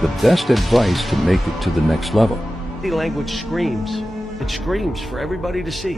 the best advice to make it to the next level. The language screams. It screams for everybody to see.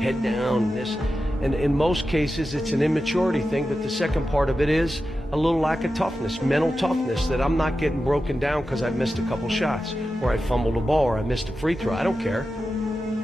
Head down, this. And in most cases, it's an immaturity thing, but the second part of it is a little lack of toughness, mental toughness, that I'm not getting broken down because I missed a couple shots, or I fumbled a ball, or I missed a free throw. I don't care.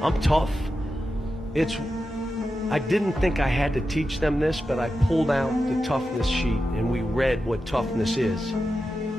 I'm tough. It's I didn't think I had to teach them this, but I pulled out the toughness sheet and we read what toughness is.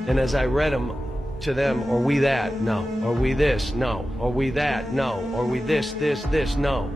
And as I read them to them, are we that? No. Are we this? No. Are we that? No. Are we this, this, this? No.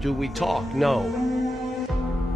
Do we talk? No.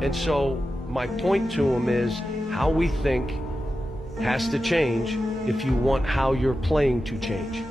And so my point to them is how we think has to change if you want how you're playing to change.